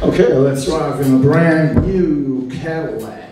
Okay, let's drive in a brand new Cadillac.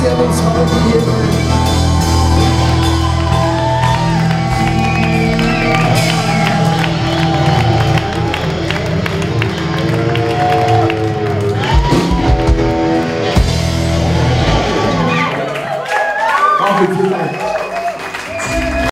这么长的第一